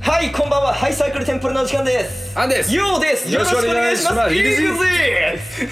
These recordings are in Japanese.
はいこんばんは。ハイサイクルテンプルのお時間です。アンです。ようです。よろしくお願いします。よろしくお願いします。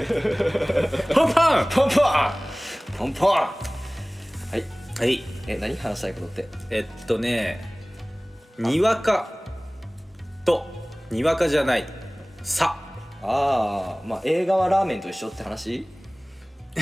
いくぜパンパン。ポンポン。ポンポン。はい。はい。え何話したいことって？えっとねにわかとにわかじゃないさ。ああまあ映画はラーメンと一緒って話？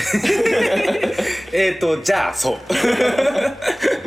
えっとじゃあそう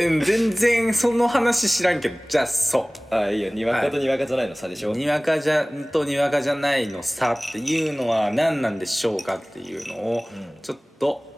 うん全然その話知らんけどじゃあそああいいよ。にわかとにわかじゃないの差でしょ、うにわかじゃとにわかじゃないの差っていうのは何なんでしょうかっていうのをん。ちょっと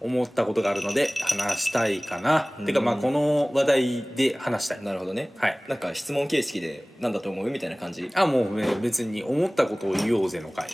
思ったことがあるので話したいかな、うん。てかまあこの話題で話したい。なるほどね。はい。なんか質問形式でなんだと思う？みたいな感じ？あもうね別に思ったことを言おうぜの回。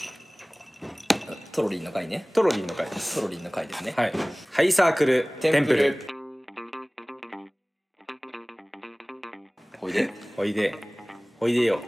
トロリンの回ね。トロリンの回です。トロリンの回ですね。はい。ハイサークルテンプルで おいで。おいでよ。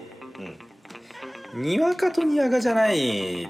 うん。にわかとにわかじゃないっ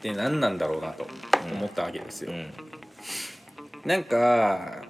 て何なんだろうなと思ったわけですよ、うん。なんか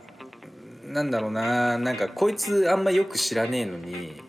なんだろうな。なんかこいつあんまよく知らねえのに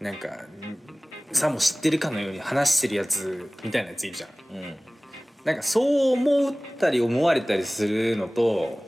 なんかさも知ってるかのように話してるやつみたいなやついるじゃん。うん。なんかそう思ったり思われたりするのと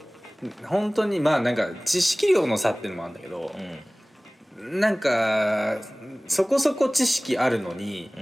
本当にまあなんか知識量の差っていうのもあるんだけどう、んなんかそこそこ知識あるのにう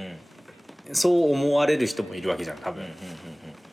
んそう思われる人もいるわけじゃん多分、うんうん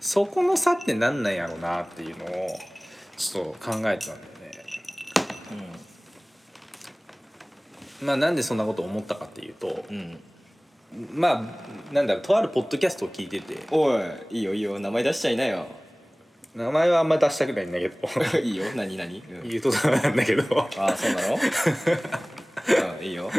そこの差って何なんやろうなっていうのをちょっと考えてたんだよね。まあなんでそんなこと思ったかっていうとうん。うんまあなんだろうとあるポッドキャストを聞いてて。おいいいよいいよ。名前出しちゃいなよ。名前はあんま出したくないんだけど。いいよ。何何、うん、言うとダメなんだけど。ああそうなの？うんいいよ。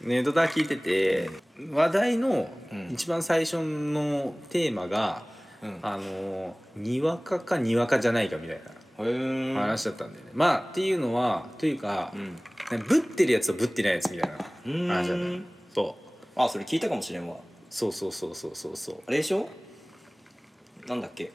ネットだ聞いてて話題のうん。一番最初のテーマが、うん。あのにわかかにわかじゃないかみたいへー。な話だったんだよね、まあっていうのはというか、うん。ぶってるやつとぶってないやつみたいな話だそう。あそれ聞いたかもしれんわ。そうそうそうそうそうそう。あれでしょ？なんだっけ？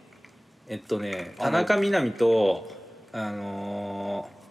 えっとねあ田中みな実とあのー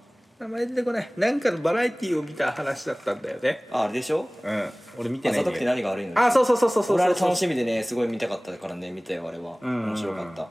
名前出てこない。なんかのバラエティーを見た話だったんだよね。ああれでしょ？うん。俺見てないんとくて何が悪いの？あそうそうそうそうそう俺楽しみでねすごい見たかったからね見たよあれは。うん。面白かった。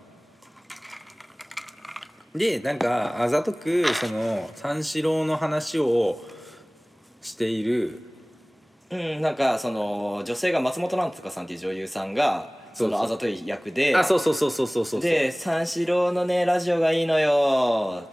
でなんかあざとくその三四郎の話をしている。うんなんかその女性が松本なんとかさんっていう女優さんがそのそう。そうあざとい役であそうそうそうそうそうそうで三四郎のねラジオがいいのよ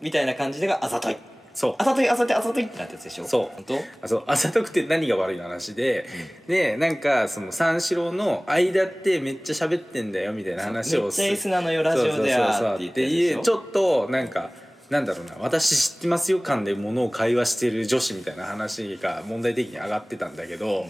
みたいな感じでがあざといそう。あざといあざといあざとい。ってなったやつでしょ。そう。本当？あそう。あざとくて何が悪いの話で、でなんかその三四郎の間ってめっちゃ喋ってんだよみたいな話をめっちゃエースなのよラジオではっていうちょっとなんかなんだろうな。私知ってますよ感でものを会話してる女子みたいな話が問題的に上がってたんだけど、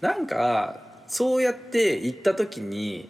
なんかそうやって言った時に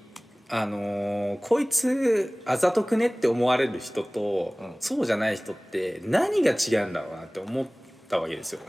あのーこいつあざとくねって思われる人と、うん。そうじゃない人って何が違うんだろうなって思ったわけですよ。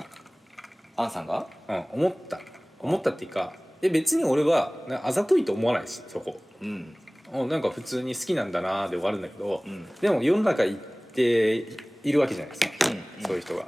アンさんが？うん、思った。思ったっていうかで別に俺はなあざといと思わないしそこ。うん。うんなんか普通に好きなんだなで終わるんだけど、うん。でも世の中行っているわけじゃないですか、うん。そういう人が。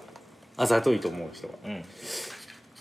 あざといと思う人が。うん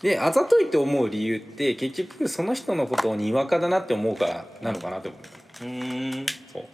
であざといと思う理由って結局その人のことをにわかだなって思うからなのかなって思う。うーん。そう。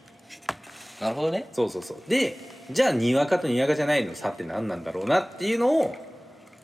なるほどね。そうそうそう。でじゃあにわかとにわかじゃないの差って何なんだろうなっていうのを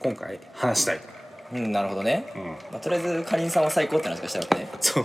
今回話したいと。うんなるほどね、うん。まあ、とりあえずかりんさんは最高って話がしたわけね。そう。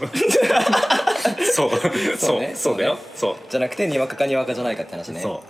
そう。そそううね。そう。だよ。そうじゃなくてにわかかにわかじゃないかって話ね。そ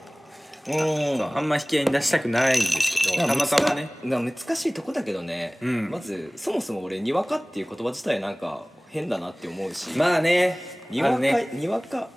そうあんま引き合いに出したくないんですけどたまたまね。な難しいとこだけどね、うん。まずそもそも俺にわかっていう言葉自体なんか変だなって思うし、まあね。にわか、ね。にわか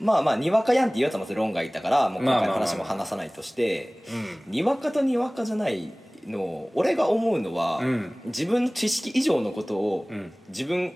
まあまあにわかやんって言うやつはまず論がいたからもう今回の話も話さないとして、うん。にわかとにわかじゃないの俺が思うのは、うん。自分の知識以上のことをうん。自分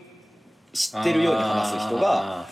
知ってるように話す人があ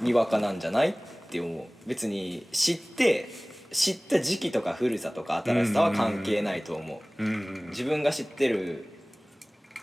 にわかなんじゃないって思う。別に知って知った時期とか古さとか新しさは関係ないと思う。自分が知ってる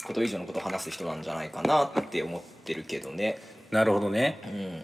こと以上のことを話す人なんじゃないかなって思ってるけどね。なるほどね。うん。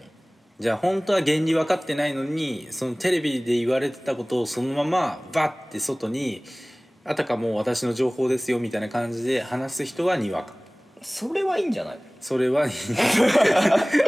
じゃあ本当は原理分かってないのにそのテレビで言われてたことをそのままバッて外にあたかも私の情報ですよみたいな感じで話す人はにわかそれはいいんじゃない？それは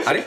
あれ？い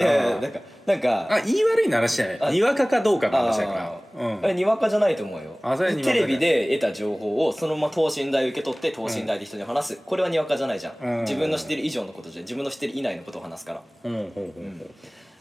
やいやなんかなんかあ言い悪いの話じゃないにわかかどうかの話だから。あうん。ーあれにわかじゃないと思うよ。あそれはにわかじゃない。テレビで得た情報をそのまま等身大受け取って等身大で人に話す、これはにわかじゃないじゃん、うん。自分の知ってる以上のことじゃ自分の知ってる以内のことを話すから、うんほうほうほう。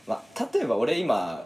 まあ、例えば俺今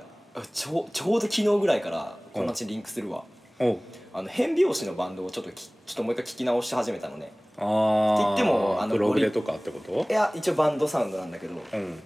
ちょちょうど昨日ぐらいからこの話リンクするわ、おう。あの変拍子のバンドをちょっときちょっともう一回聞き直し始めたのねああって言ってもあのプログレとかってこと？いや一応バンドサウンドなんだけどうん。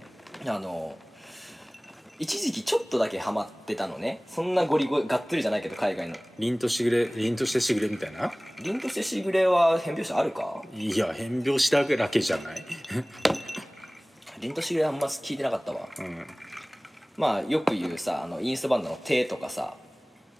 あの一時期ちょっとだけハマってたのね。そんなゴリゴリがっつりじゃないけど海外の。凛としぐれ凛としてしぐれみたいな？凛としてしぐれは変拍子あるか？いや変拍子だけじゃない。凛としぐれあんま聞いてなかったわ。うん。まあよく言うさあのインストバンドの「手」とかさ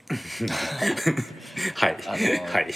はい。あのはい。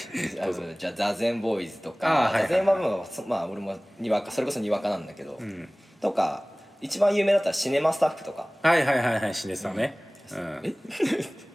あのどうぞ。じゃあザゼンボーイズとあかーはいはいはまあ俺もにわかそれこそにわかなんだけど、うん。とか一番有名だったらシネマスタッフとか。はいはいはいはいシネスタね。うん。え？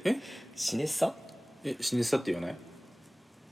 え？シネスタ？えシネスタって言わない？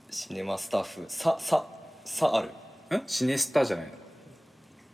シネマスタッフ。さささある。んシネスタじゃない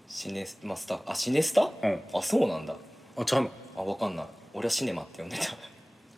シネマスタッフ。あシネスタ、うん。あそうなんだ。のあちゃうの？あわかんない。俺はシネマって呼んでた。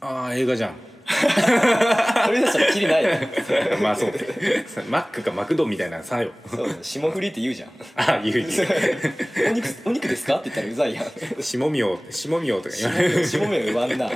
ああ映画じゃん それだったらキリないよ。まあそうですマックかマクドみたいなさよ。そう霜降りって言うじゃん。ああ言う言う。お肉お肉ですかって言ったらうざいやん。下みょう下みょうとか言わない。下目言わんな。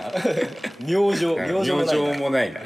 明星明星もないな。明星もないな。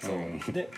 そう、うん。で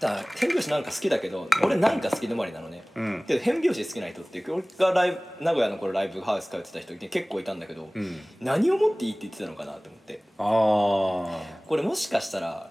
だから変拍子なんか好きだけど俺なんか好き止まりなのね、うん。けど変拍子好きな人っていう俺がライブ名古屋の頃ライブハウス通ってた人って結構いたんだけど、うん。何をもっていいって言ってたのかなと思って。あこれもしかしたら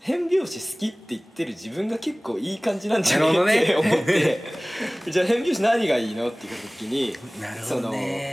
変拍子好きって言ってる自分が結構いい感じなんじゃない？って思って。じゃあ変拍子何がいいの？って言った時にね。その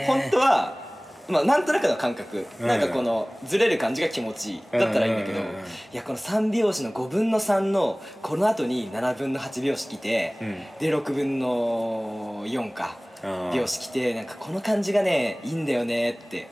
本当はまあなんとなくの感覚、うん。なんかこのずれる感じが気持ちいい。だったらいいんだけど、うんうんうんうん。いやこの3拍子の5分の3のこの後に7分の8拍子来て、うん。で6分の4かあ拍子来てなんかこの感じがねいいんだよねって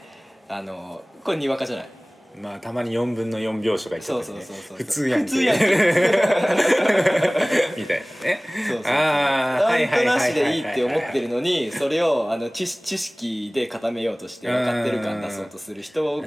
あのこれにわかじゃない？まあたまに4分の4拍子とか言ってたりね。そうそうそうそう。普通やんけ。普通やんけ みたいなね。そうそうそう。となしでいいって思ってるのにそれをあの知知識で固めようとして分かってる感出そうとする人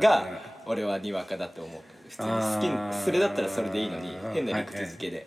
が俺はにわかだと思う普通に好きそれだったらそれでいいのに変な理屈付けで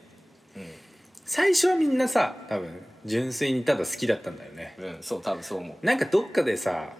最初はみんなさ多分純粋にただ好きだったんだよね。うん、うん、そう多分そう思なんかどっかでさ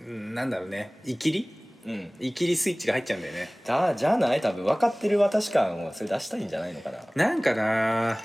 ううんなんだろうね。イキリうん。うんイキリスイッチが入っちゃうんだよね。だじゃない。多分分かってる私感をそれ出したいんじゃないのかな。なんかな。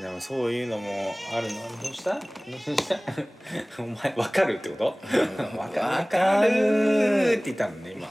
でもそういうのもあるのどうした？どうした？お前分かるってこと？分わかる。って言ったのね今。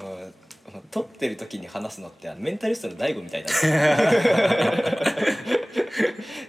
うん、うん撮ってる時に話すのってあのメンタリストの大悟みたいだね。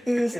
うん。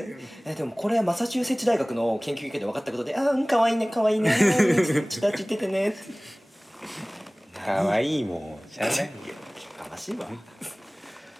えでもこれはマサチューセッツ大学の研究結果で分かったことで「ああうんかわいいねかわいいねちたちっててね」って可愛いもん。じゃないよ。かましいわ。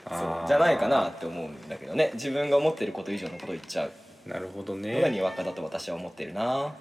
そう。じゃないかなって思うんだけどね。自分が思ってること以上のことを言っちゃう。なるほどのがにねわかだと私は思ってるな。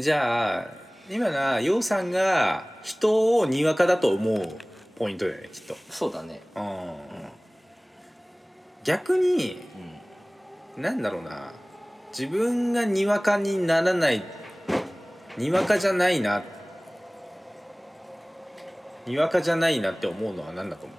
じゃあ今なようさんが人をにわかだと思うポイントだよねきっと。そうだね。うん。逆にうなんだろうな。自分がにわかにならないにわかじゃないなにわかじゃないなって思うのは何だと思う？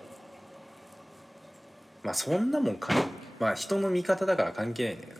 まあそんなもんかまあ人の見方だから関係ないんだけど。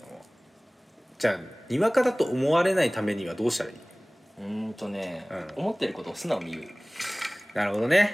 じゃあにわかだと思われないためにはどうしたらいい？うーんとね、うん。思ってることを素直に言う。なるほどね。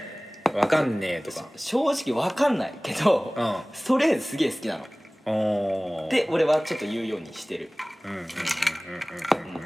わかんねえとか。正直わかんないけど、うん。ストレートすげえ好きなの。おー。で俺はちょっと言うようにしてる、うんうんうんうんうんうん。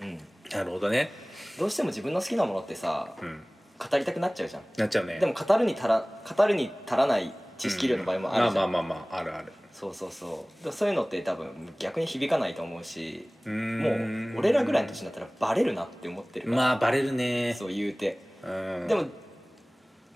うん。うん、なるほどね。どうしても自分の好きなものってさうん語りたくなっちゃうじゃん。なっちゃうね。でも語るに足ら語るに足らない知識量の場合もあるじゃん、まあまあまあまああるある。そうそうそう。でそういうのって多分逆に響かないと思うしももう俺らぐらいの年になったらバレるなって思ってるから、まあバレるね。そう言うて。うん。でも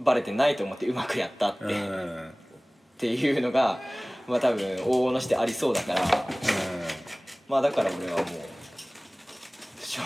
バレてないと思ってうまくやったって、うんっうんていうのがまあ多分往々のしてありそうだから。まあだから俺はもう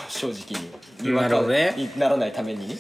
正正直に。にわかなるほどね。にならないために。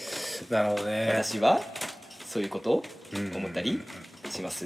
なるほどね。私はそういうことうん。思ったりします？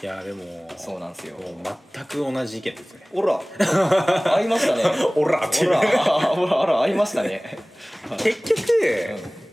いやでもそうなんですよ。もう全く同じ意見ですね。ほら。合いましたね。オラって。いうほらほらあら合いましたね。結局、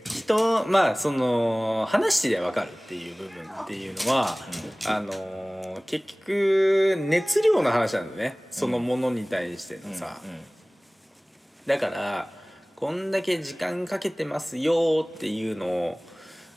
人まあその話してりゃ分かるっていう部分っていうのは、あのー結局熱量の話なんだね。そのものに対してのさ、だからこんだけ時間かけてますよっていうの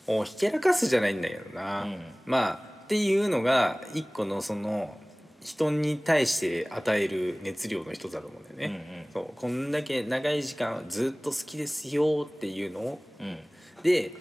をひけらかすじゃないんだけどな、うん。まあっていうのが一個のその人に対して与える熱量の一つだと思うんだよね。そう。こんだけ長い時間ずっと好きですよっていうのを。うん。うんで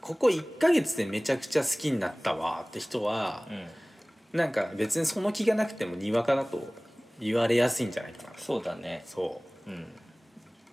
ここ1ヶ月でめちゃくちゃ好きになったわって人はうん。なんか別にその気がなくてもにわかだと言われやすいんじゃないかな。そうだね。そうんう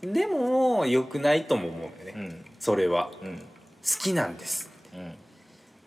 でも良くないとも思うんだよね、うん。それは。うん。好きなんです。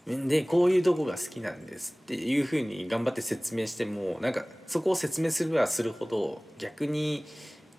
うん。でこういうとこが好きなんですっていうふうに頑張って説明してもなんかそこを説明すればするほど逆に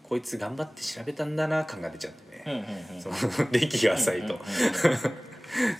こいつ頑張って調べたんだな感が出ちゃうんだよね、うんうんうん。その歴が浅いと、うんうんうん。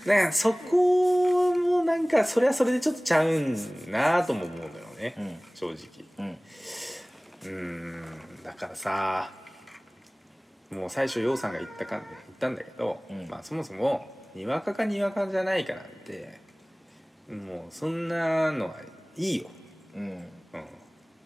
だからそこもなんかそれはそれでちょっとちゃうんなとも思うのよね、うん。正直。うん。うーんだからさもう最初陽さんが言ったか言ったんだけど、うん。まあそもそもにわかかにわかじゃないかなんてもうそんなのはいいよ、うん。うん、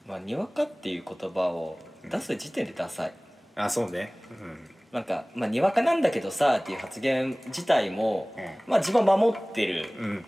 まあにわかっていう言葉を出す時点でダサい。あそうね。うん。なんかまあにわかなんだけどさっていう発言自体もうまあ自分は守ってるんうん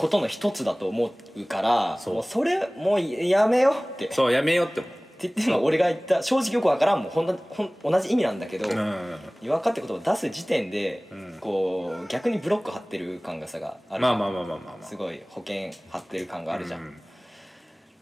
ことの一つだと思うからそう。もうそれもうやめようって。ってそうやめようって思言っても俺が言った正直よくわからんもん。ほんとほん同じ意味なんだけど、ううん。にわかって言葉を出す時点で、うん。こう逆にブロック張ってる感がさがあるまあまあまあまあまあまあ。すごい保険張ってる感があるじゃん、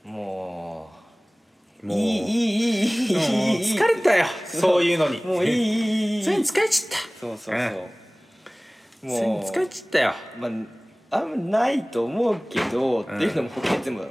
もうもう。いいいいいいいい。いい疲れたよ そういうのに。もういいいいいいそれに疲れちゃった。そうそうそう、もう疲れちゃったよ。まああんまないと思うけど、っていうのも保険全部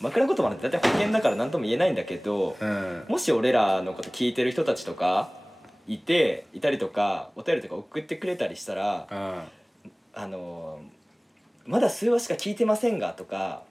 枕言葉なんて大体保険だから何とも言えないんだけど、うん。もし俺らのこと聞いてる人たちとかいていたりとかお便りとか送ってくれたりしたらうん。あのまだ数話しか聞いてませんがとか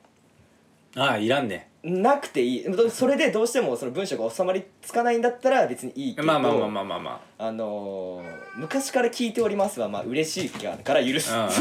ああいらんね。なくていい。それでどうしてもその文章が収まりつかないんだったら別にいいけどまあまあまあまあまあまあ。の昔から聞いております。はまあ嬉しいから許す、あ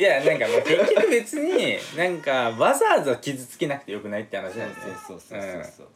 いやなんかもう結局別になんかわざわざ傷つけなくてよくないって話そうなんですねそうそうそう。そう、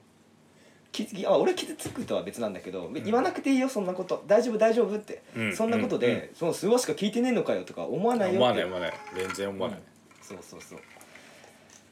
傷つきあ俺傷つくとは別なんだけど、言わなくていいよそんなこと。大丈夫大丈夫って、うん。そんなことで、うんその数話しか聞いてねえのかよとか思わないよって思わない思わない。全然思わない、そうそうそう。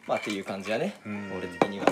まあっていう感じやね、うん。俺的には、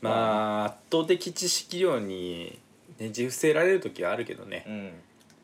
まあ圧倒的知識量にねじ伏せられる時はあるけどね。うん、うん、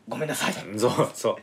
ごめんなさい。そうそ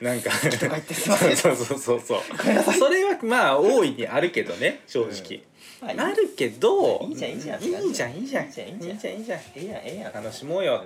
う。なんか。そうそうそうそう。ごめんなさい。それはまあ大いにあるけどね正直、まあいい。あるけどいいじゃんいいじゃんいいじゃんいいじゃんいいじゃんいいじゃんいいじゃんいいじゃんええやんええやん楽しもうよ。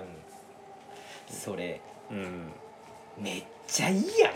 うん。それ。うん。めっちゃいいやん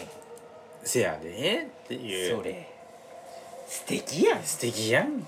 せやでっていう。それ。素敵やん。素敵やん。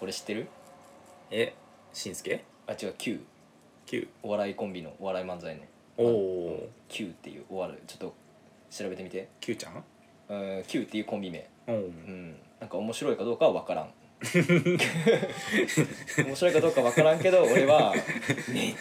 これ知ってる？えしんすけ？あ違う Q Q お笑いコンビのお笑い漫才ねおお Q っていうお笑い。ちょっと調べてみて。Q ちゃん？うん Q っていうコンビ名。おおうん。なんか面白いかどうかは分からん。面白いかどうか分からんけど俺はめっ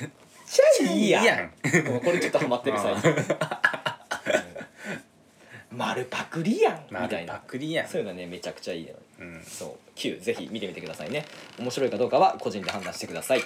ちゃいいやん。これちょっとハマってる最近。うん丸パクリやんみたいパなクリやん。そういうのねめちゃくちゃいいのうん。そう Q ぜひ見てみてくださいね。面白いかどうかは個人で判断してください。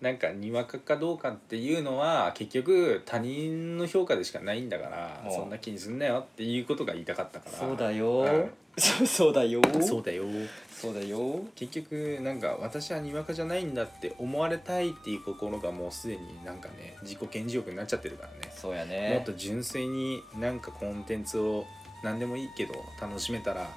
なんかにわかかどうかっていうのは結局他人の評価でしかないんだからそんな気にすんなよっていうことが言いたかったから。そうだよ、うんそ うそうだよ。そうだよ。そうだよ。結局なんか私はにわかじゃないんだって思われたいっていう心がもうすでになんかね自己顕示欲になっちゃってるからね。そうやもっねと純粋になんかコンテンツを何でもいいけど楽しめたら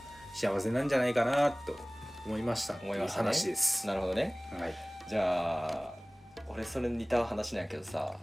幸せなんじゃないかなと思いました。思いましたね話です、なるほどね。はい。じゃあ俺それに似た話なんやけどさ。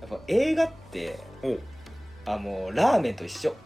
やっぱ映画ってあもうラーメンと一緒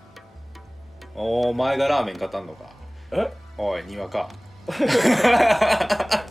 お前がラーメン語んのか。え？おいにわか。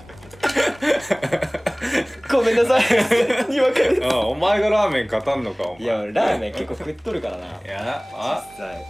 ごめんなさい。にわかです。あお前がラーメン語んのかお前。いや俺ラーメン結構食っとるからな。いやあ？実際。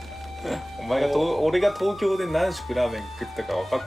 お前がと俺が東京で何食ラーメン食ったか分かっ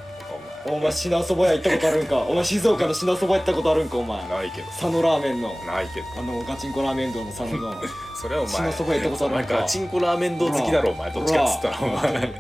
お前品そば屋行ったことあるんか？お前静岡の品そば行ったことあるんか？お前。ないけど。佐野ラーメンの。ないけど。あのガチンコラーメン堂の佐野の。それはお前。品そば屋行ったことあるんか？ガチンコラーメン堂好きだろお前。どっちかっつったらお前。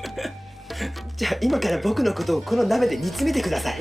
じゃあ今から僕のことをこの鍋で煮詰めてください。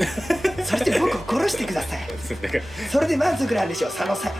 そして僕を殺してください。それで満足なんでしょう佐野さん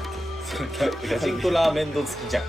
ガチンコラーメン堂好きじゃん。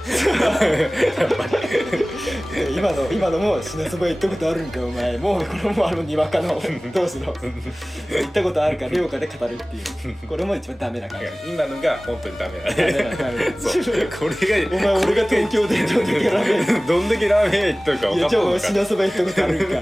今の今のも品そば屋行ったことあるんかお前。もうこれもあのにわかのどうするの。行ったことあるか量かで語るっていう。これも一番ダメな感じ。今のが本当にダメだダメねなダメなそうこれがお前俺が東京でどんだけラーメンどんだけラーメン屋行ったか分かいやじゃあお前ったのか品そば行ったことあるんか。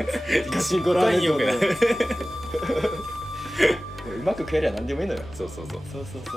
ガチンコラーメン堂 で絶対うまく食えりゃ何でもいいのよ。そうそうそう。そうそうそう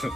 そう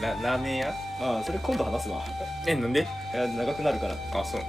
ララーメン屋？ああそれ今度話すわ。えなんで？いや長くなるから。うんあそう。うん。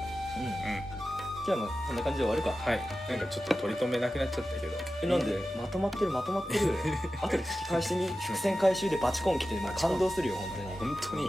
じゃあまあこんな感じで終わるか。はい。なんかちょっと取り留めなくなっちゃったけど。えなんで？まとまってるまとまってる 後で聞き返してみ？伏線回収でバチコン来てもう感動するよ本当に。本当に？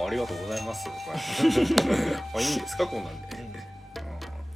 ああありがとうございます。あいいんですか？こんなんで、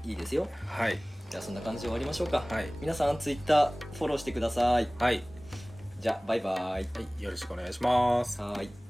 うん。いいですよ。はい。じゃあそんな感じで終わりましょうか。はい。皆さんツイッターフォローしてください。はい、じゃあバイバイ。はい、よろしくお願いします。はーい